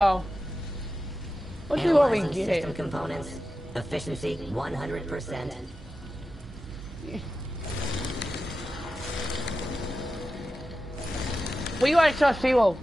Oh. Let's see what we Analyzing get. System components. Efficiency 100%. We gotta trust people.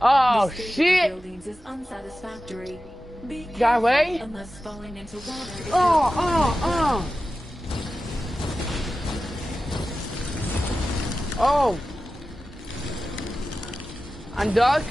Oh The state of shit! Buildings is unsatisfactory. Be Got away? unless falling into water. Oh, oh, oh. Oh. I'm duck.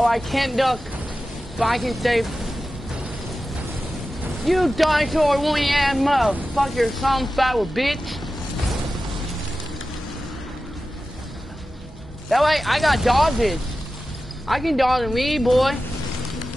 Oh, I can't duck, but I can save. You dinosaur one ass motherfucker, some with bitch. That way, I got dodges. I can dodge and weave, boy.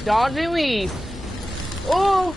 Dodge and weave. Oh.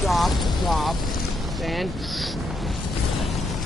Drop, drop, and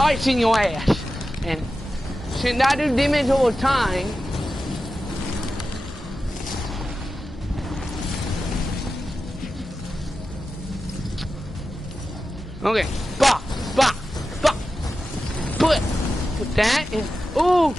I in your ass. And since I do damage all the time, okay, bop, bop, bop, put, put that in, ooh.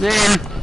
Man.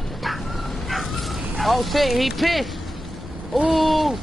Oh shit, he pissed. Ooh.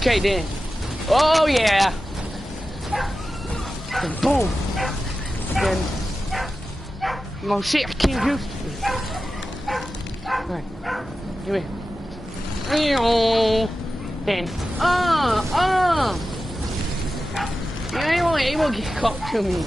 Okay then. Oh yeah. And boom. Then. Oh shit, I can't do. Alright. Give me. Uh uh You ain't only able to get caught to me.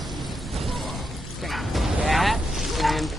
Okay. That and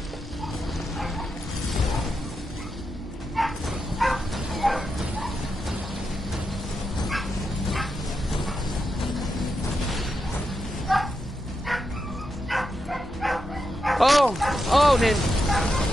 Oh, oh, then.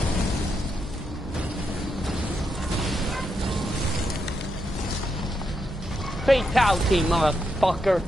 Fatality, motherfucker.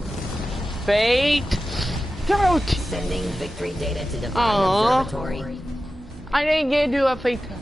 Fatality. Sending victory data to Divine Aw. Observatory. I didn't get to do a fatal.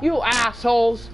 You assholes.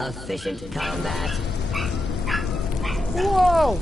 Efficient combat. Whoa.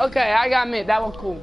Okay, I got me. that was cool.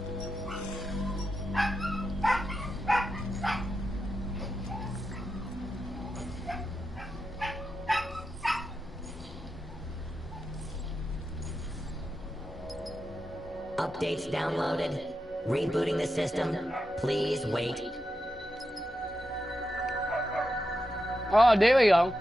Oh, there we go.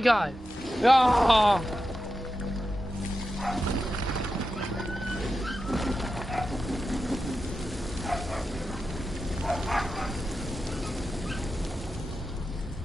My god. Ah. Oh.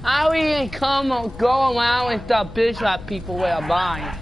How we can come or go around and stop bitch slap people with a?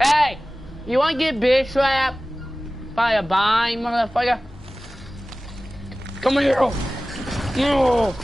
Hey, you wanna get bitch slapped by a bind, motherfucker? Come here. No.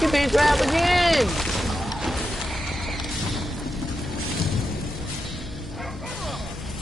Get bitch slapped again.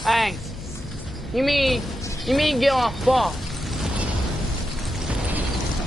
Hey, you mean, you mean get on fall?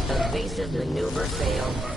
Evasive maneuver failed.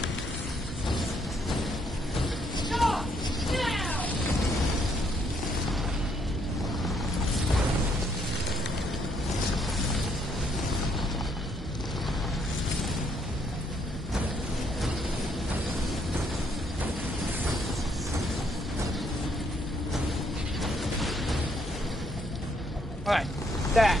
That.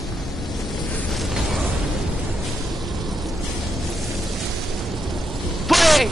Play!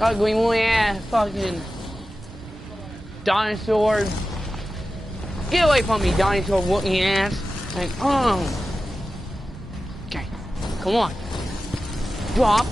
Ugly ass fucking dinosaur. Get away from me, dinosaur whooping ass. Like, oh. Come on. Drop.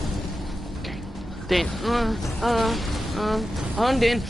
Okay, then, uh, uh, uh, and then,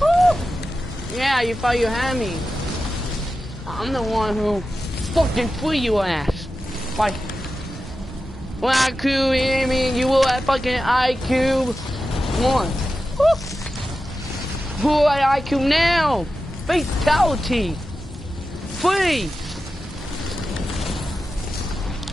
Woo! Yeah, you thought you had me. I'm the one who fucking free you ass. Like, when I could hear me, you will have fucking IQ. Come on. Woo! Who at IQ now? Fatality. Please.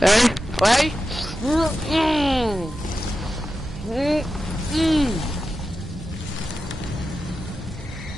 Hey. Mm.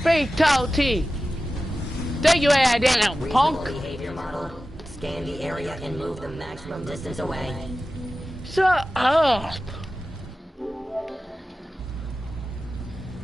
Fatality. Take your ass down, punk. behavior model. Scan the area and move the maximum distance away. Shut up.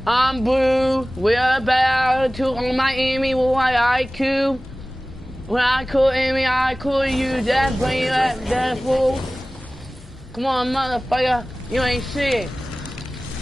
I'm blue. We're about to on my enemy with my IQ. When I call Amy, I call you that bring that that fool. Come on, motherfucker. You ain't shit.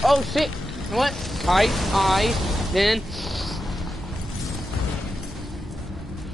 Oh shit. What? Ice, ice. Then.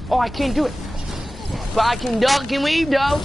Oh, I can't do it. But I can duck and weave though.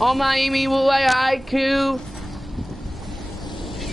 Oh my Amy will like IQ.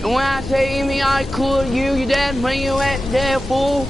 And when I say enemy IQ, you, you dead, bring you at there, fool.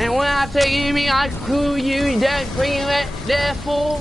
And when I say enemy, I crew you, that bring you at there, fool.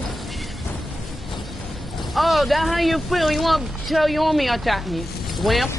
Oh, that how you feel? You want to tell you want me attack me, wimp?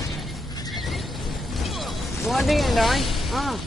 What did die? Ah.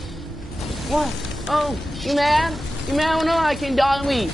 What? Oh, you mad? You mad? Oh no, I can die me.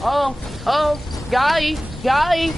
Oh, oh, guy, guy,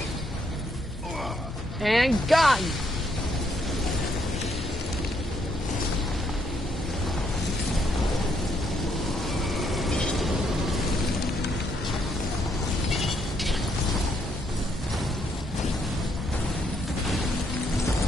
and guy.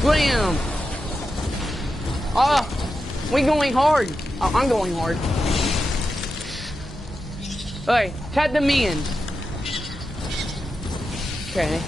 Blam! Oh, ah, we going hard. Oh, I'm going hard. Alright, tap the men. Okay.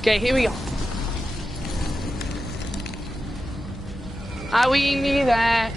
Okay, here we go. I we need that.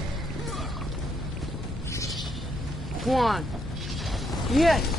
Come on. Yes.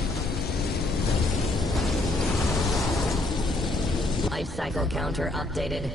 Life cycle counter updated.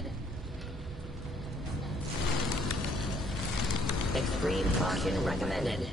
Extreme caution recommended.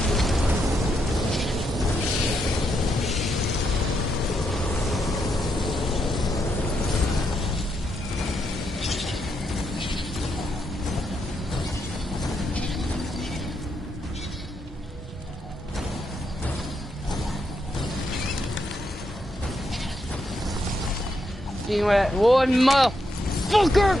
See what? One motherfucker!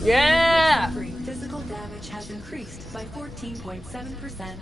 Yeah! Physical damage has increased by 14.7%.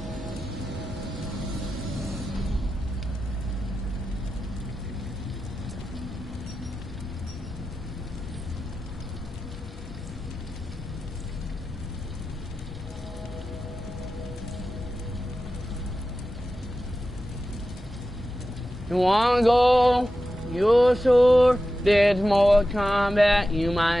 You wanna go? You're sure there's more combat, you might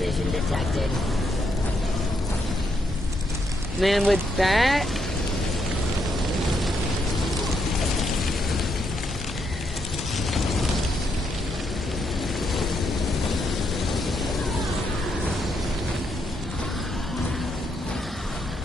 detected. Then with that,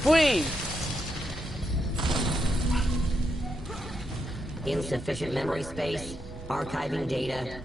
freeze. Insufficient memory space. Archiving data.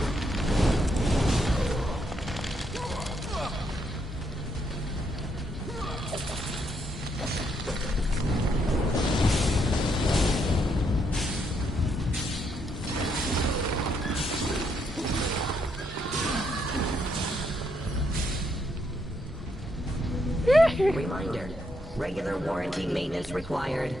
Maintenance required.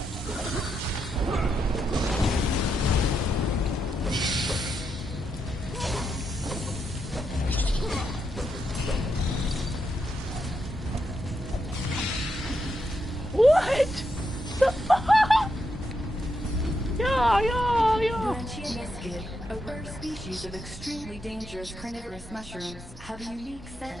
Carnivorous mushrooms, have a unique scent.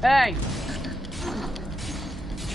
Hey,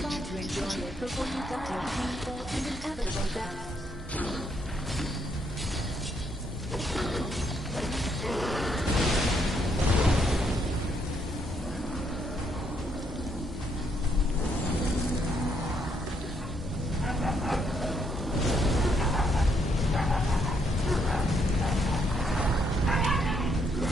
Try to enjoy it before you die painful and inevitable death.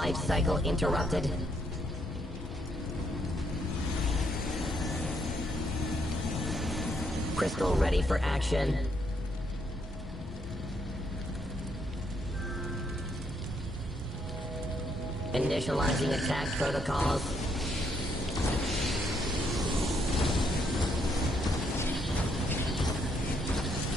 Life cycle interrupted. Crystal ready for action. Initializing attack protocols.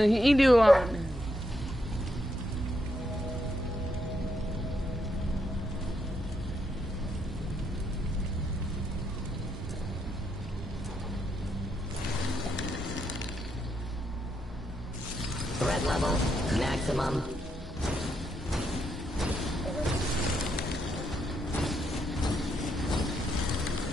You do um,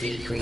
victory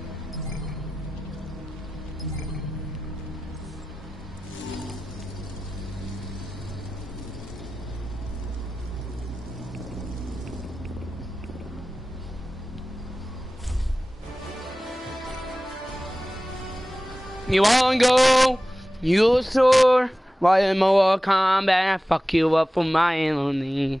You wanna go? You sure? Why in Mortal Kombat? Fuck you up for my. Enemy,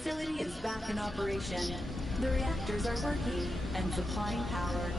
facility is back in operation. The reactors are working and supplying power.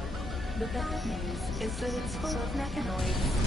The bad news is that it's full of mechanoids.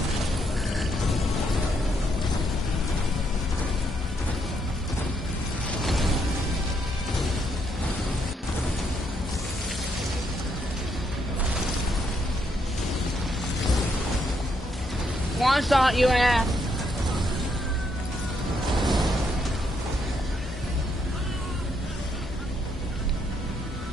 One shot, you ass.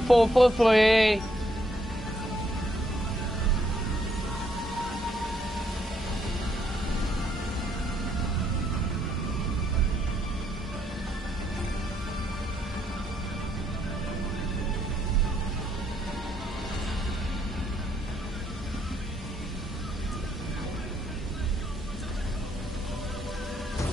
Four for three.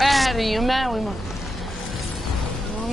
Addie, you mad with me?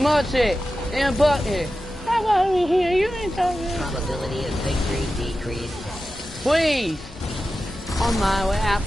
Much it and bucket. How about me here? You ain't talking. Probability of victory decreased. Please. On my way out.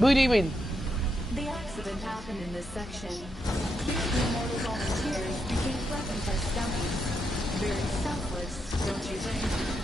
Good evening. The accident happened in this section. Here, immortal volunteers became weapon test dummies. Very selfless, don't you think?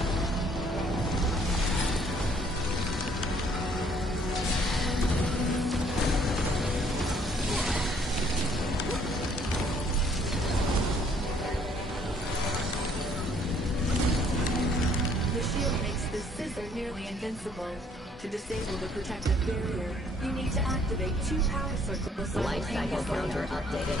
Nearly. To disable the protective barrier, you need to activate two power circles Life cycle counter updated.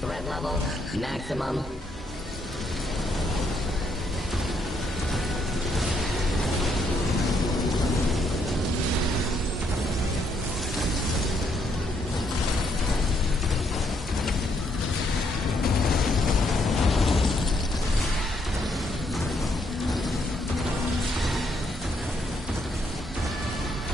Threat level maximum.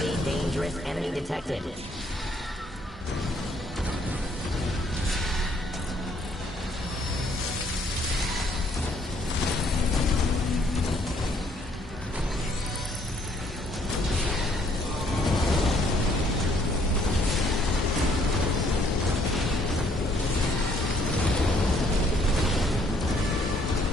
Dangerous enemy detected.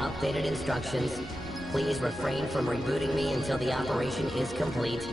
Updated instructions. Please refrain from rebooting me until the operation is complete.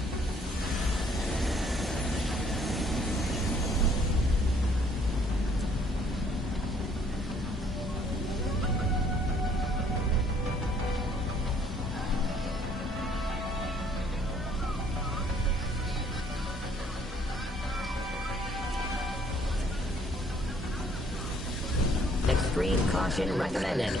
Caution recommended.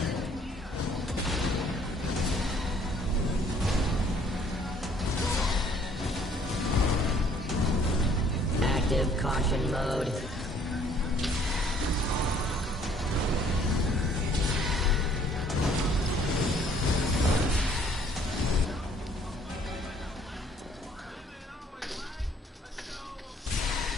Active caution mode.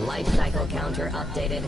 Life cycle counter updated.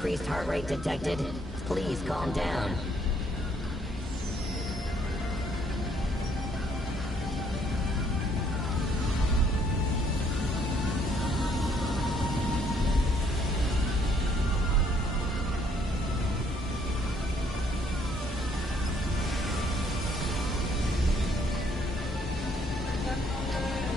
Increased heart rate detected. Please calm down.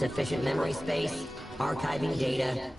Insufficient memory space. Archiving data.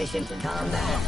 Efficient combat.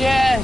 Yes!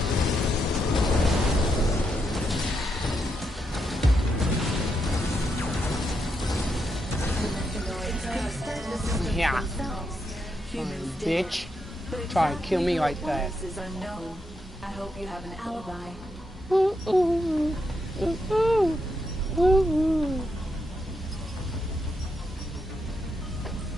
Yeah, Humans did. bitch. Try to kill me like that. purpose is unknown. I hope you have an alibi.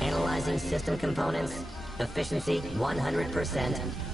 Analyzing system components. Efficiency 100%.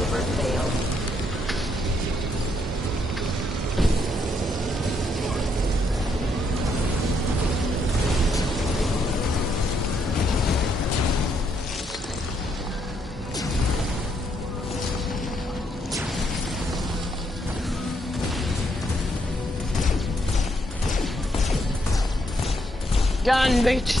Done, bitch.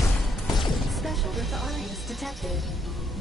Special with the Arius detected.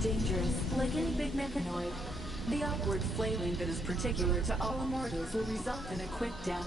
Dangerous, like any big mechanoid. The upward flailing that is particular to all immortals will result in a quick death.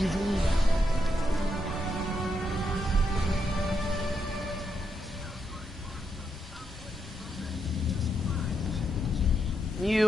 You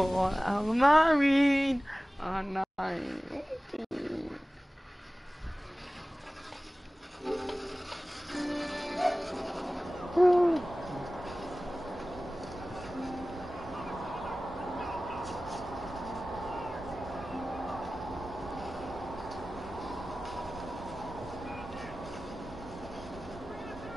are married.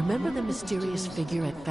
Remember the mysterious figure at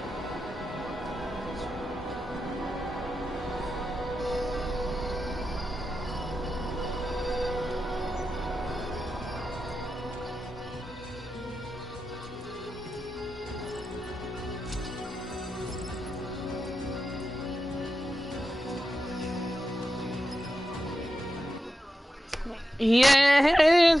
Fa- Yes.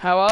Hello?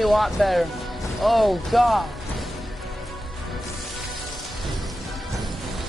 It a lot better. Oh god.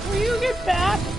Will you get back?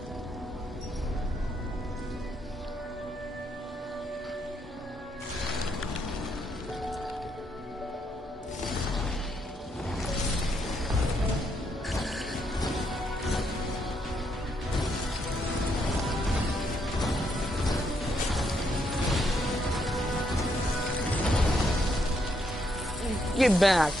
Back.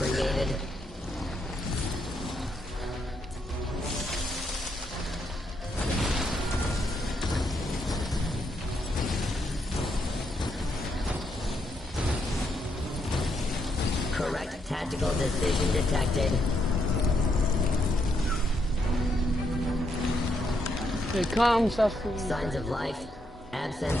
Here comes Signs of life, absent.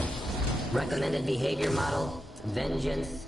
Recommended behavior model, vengeance.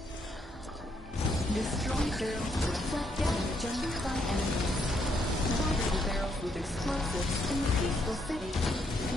Destroy barrels to reflect damage on nearby enemies. Fire barrels with explosives in the peaceful city.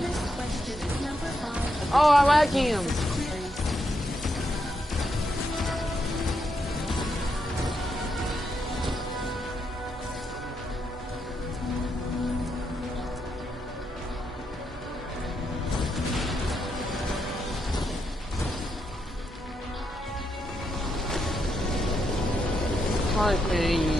This question is number five Oh, I like him.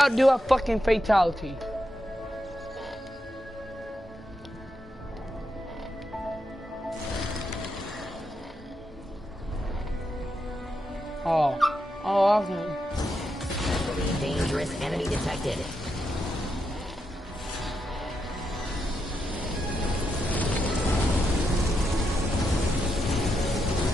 About do a fucking fatality.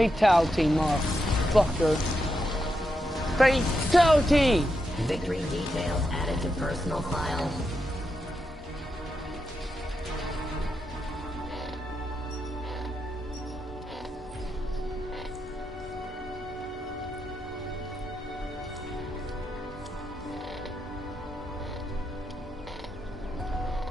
Fatality, motherfucker. Fatality! Victory details added to personal file.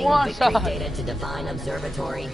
Sending One victory shot. data to Divine Observatory.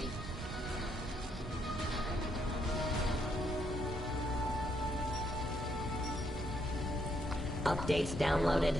Updates downloaded.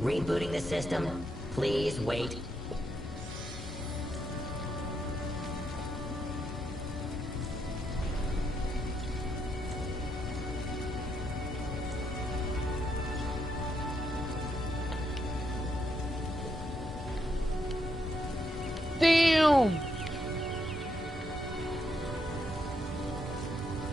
Rebooting the system. Please wait.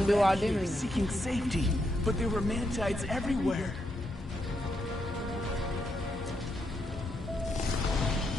Damn, do I didn't. seeking safety, but there were mantides everywhere.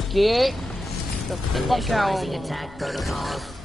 Get the fuck out. Initializing attack protocols.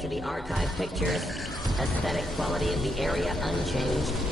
To the archive pictures, aesthetic quality of the area unchanged.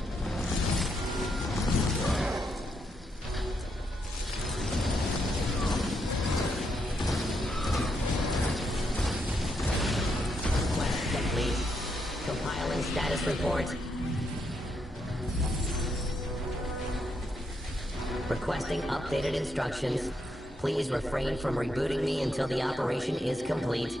instructions. Please refrain from rebooting me until the operation is complete.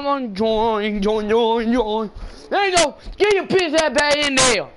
Come on, join, join, join, join. There you go. Get your piss that bag in there.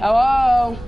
Hello?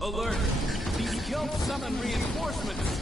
Alert! These killed summon reinforcements!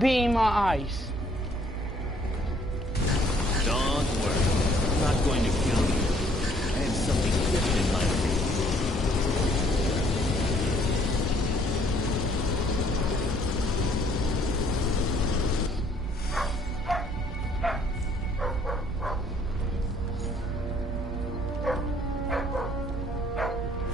be in my eyes.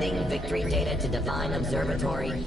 sending victory data to Divine Observatory.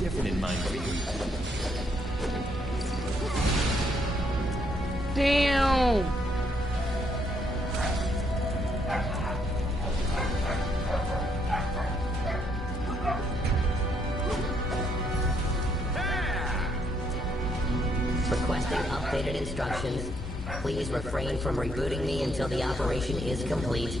from rebooting me until the operation is complete.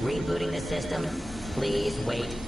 Rebooting the system. Please wait.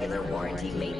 Regular warranty maintenance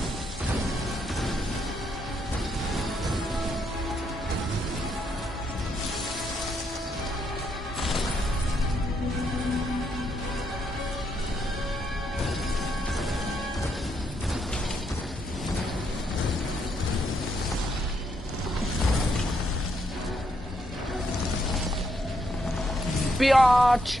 Biatch!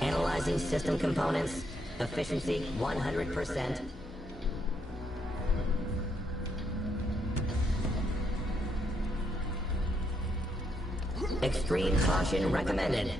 Analyzing system components. Efficiency 100%. Extreme caution recommended.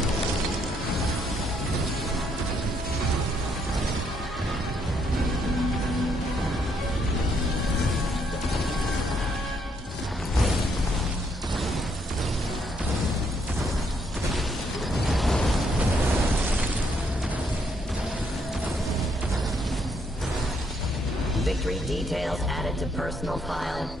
Details added to personal file.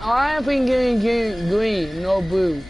I've been getting green, green, no blue.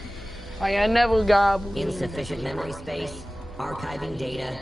Like I never got blue. Insufficient memory space. Archiving data.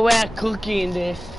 Wet cookie in this.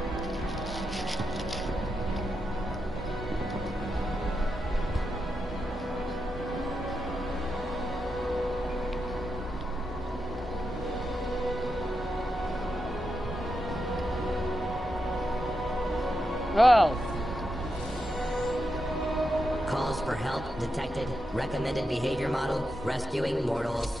Rescuing mortals.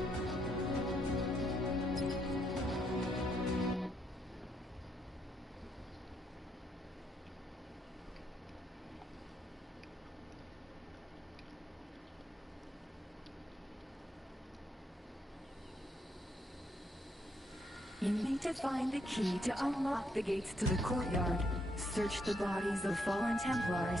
You need to find the key to unlock the gates to the courtyard. Search the bodies of fallen Templars.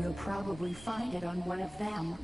You'll probably find it on one of them.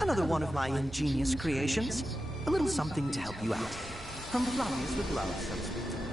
Another one of my ingenious creations. A little something to help you out. From Flavius with love,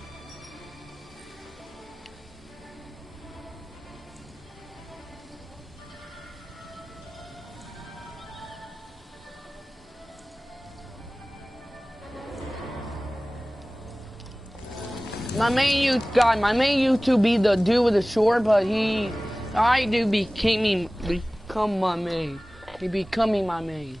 My main youth guy, my main used to be the dude with the sword, but he, I do became become my main. He becoming my main.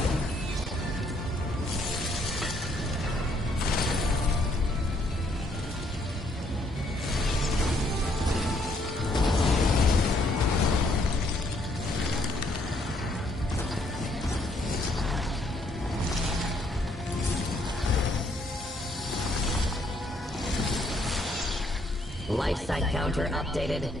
Life site counter updated.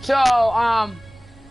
So, um,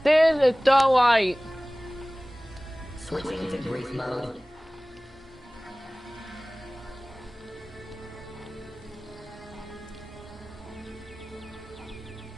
this is the like, Switching to brief mode.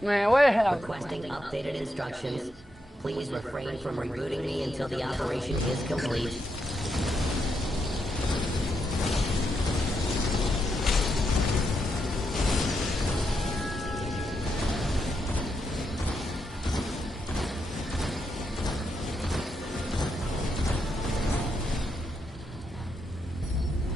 man, what the hell? Requesting updated instructions. Please refrain from rebooting me until the operation is complete.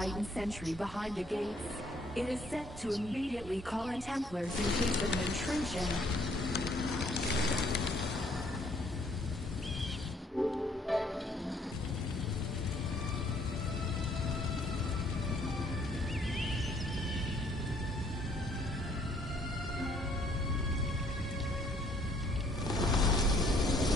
Titan sentry behind the gates. It is set to immediately call in Templars in case of an intrusion.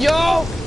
Angel!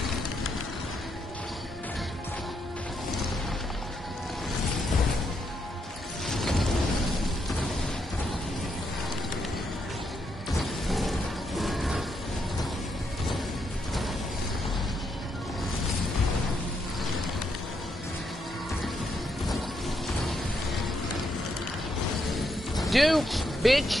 Bitch.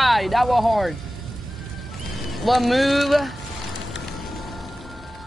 Guy, that was hard. What move?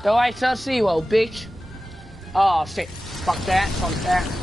The lights up zero, bitch. Oh shit. Fuck that. Fuck that.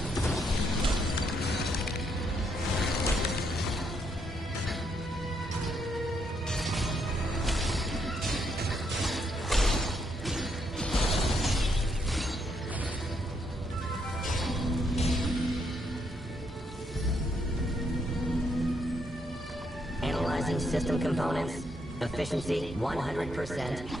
Efficiency 100%.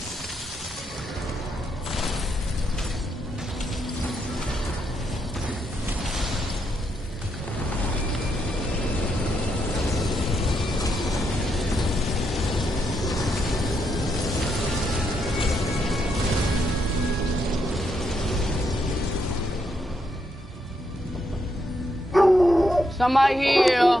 Somebody here.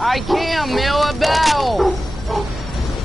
I can't mill a battle.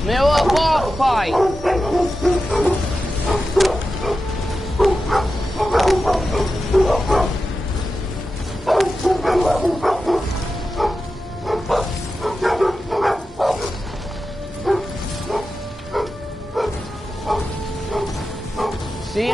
Mill a boss fight.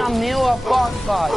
A boss fight.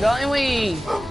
Don't we?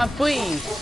You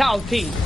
Fatality. Updates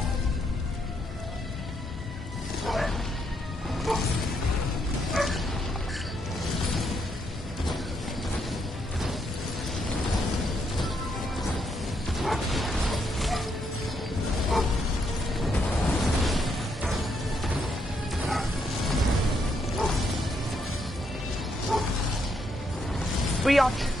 We are.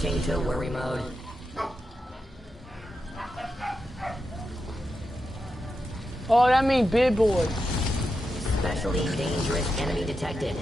Switching to worry mode. Oh, that mean big boy. Specially dangerous enemy detected.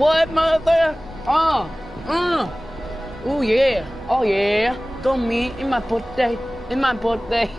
What, mother? Oh! Uh! Oh, yeah! Oh, yeah! Don't me in my birthday! In my birthday!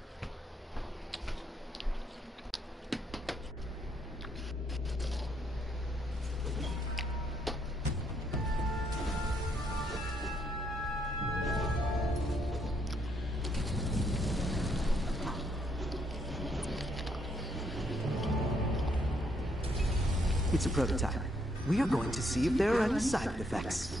See if there are any side effects.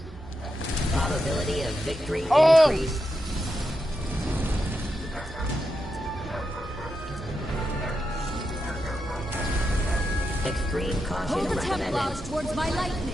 Probability of victory Oh! increased. Extreme caution Hold the recommended. Towards my lightning.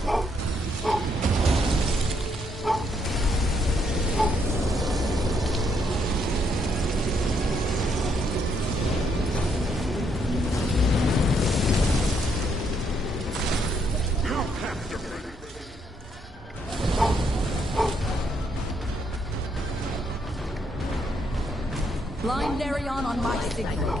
Blind Darion on my signal.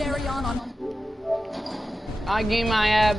On. I gave my ab.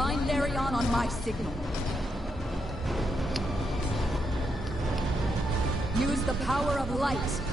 Blind Darion on my signal. Use the power of light.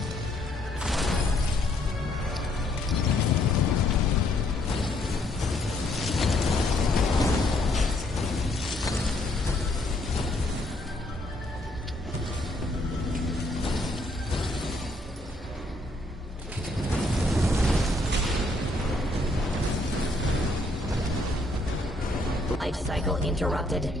Cycle interrupted.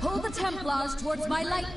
Pull the Templars towards my lightning.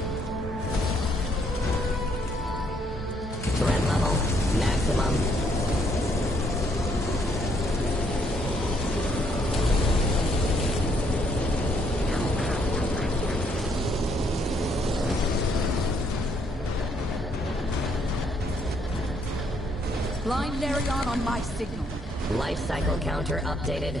Blind Larion on my signal. Life cycle counter updated.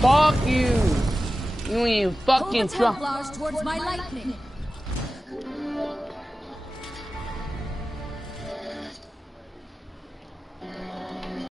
Fuck you! You ain't Pull the fucking try. Templars towards my lightning.